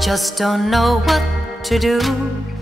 just don't know what to do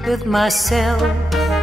with myself.